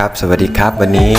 ครับ สวัสดีครับ วันนี้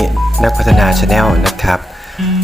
นักพัฒนาชาแนลนะครับ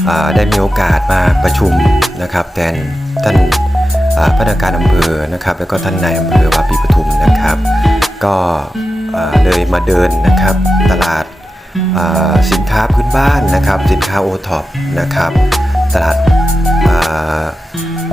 อ่าได้มีโอกาสมาประชุมนะครับแทนท่านอ่าพนักงานอำเภอนะครับ แล้วก็ท่านนายอำเภอวาปีปทุมนะครับ ก็อ่าเลยมาเดินนะครับตลาดอ่าสินค้าพื้นบ้านนะครับ สินค้าโอท็อปนะครับตลาดอ่า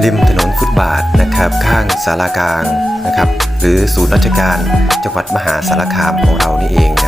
ริมถนนฟุตบาทนะครับข้างสารากลางนะครับ หรือศูนย์ราชการจังหวัดมหาสารคามของเรานี่เองนะคร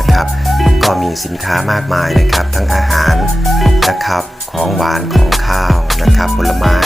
ับก็ มีสินค้ามากมายนะครับ ทั้งอาหารนะครับของหวานของข้าวนะครับ ผลไม้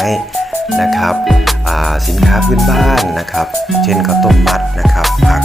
นะครับสินค้าพื้นบ้านนะครับ เช่นข้าวต้มมัดนะครับผัก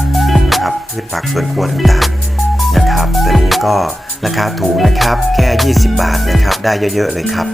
นะครับพืชผักสวนครัวต่างๆนะครับตัวนี้ก็ราคาถูกนะครับแค่ 20 บาทนะครับได้เยอะๆเลยครับ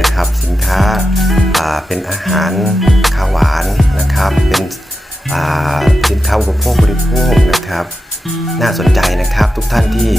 นะครับ สินค้าเป็นอาหารข้าวหวานนะครับเป็นสินค้าอุปโภคบริโภค นะครับ น่าสนใจนะครับ ทุกท่านที่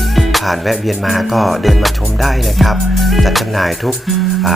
ผ่านแวะเวียนมาก็เดินมาชมได้นะครับ จัดจำหน่ายทุก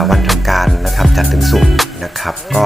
วันทำการนะครับจัดถึงสุกร์นะครับ ก็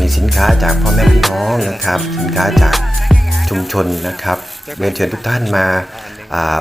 มีสินค้าจากพ่อแม่พี่น้องนะครับ สินค้าจากชุมชนนะครับเรียนเชิญทุกท่านมา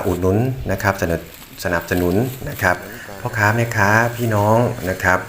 อุดหนุนนะครับสนับสนับสนุนนะครับพ่อค้าแม่ค้าพี่น้องนะครับ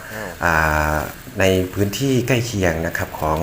ในพื้นที่ใกล้เคียงนะครับของ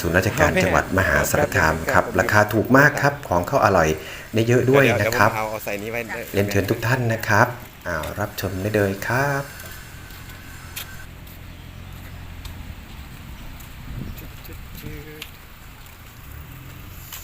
ศูนย์ราชการจังหวัดมหาสารคามครับ ราคาถูกมากครับของเขาอร่อยได้เยอะด้วยนะครับเดี๋ยวผมเอาเอาใส่นี้ไว้เรียนเชิญทุกท่านนะครับอ้าวรับชมได้เลยครับ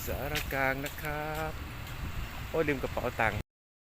สารกลางนะครับ โอ้ยลืมกระเป๋าตังค์